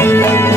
तने जे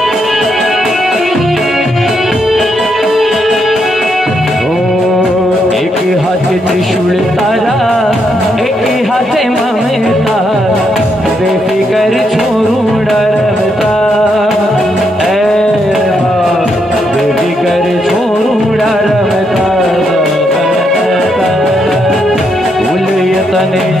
Amen.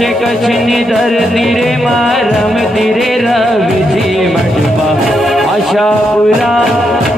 कश कश निधर धीरे मारम धीरे रवि जी मडबा आशापुरा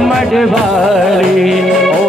मडवाली ओ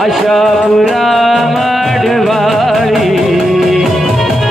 आशापुरा मडवाली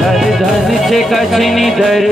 धन धन छे कश निधर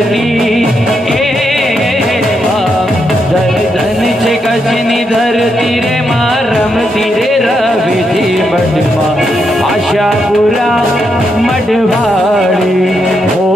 धन धन से कश निधर धीरे राजा बुरा मठवाड़ी हो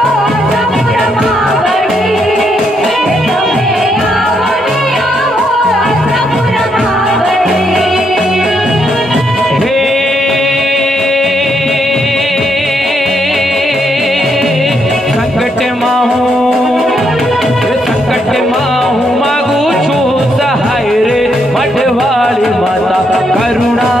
करुणा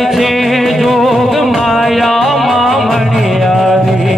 पीछे जोग माया मामणिया दी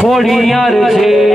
घोड़ियार छे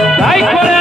Right,